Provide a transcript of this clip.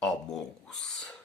Among Us.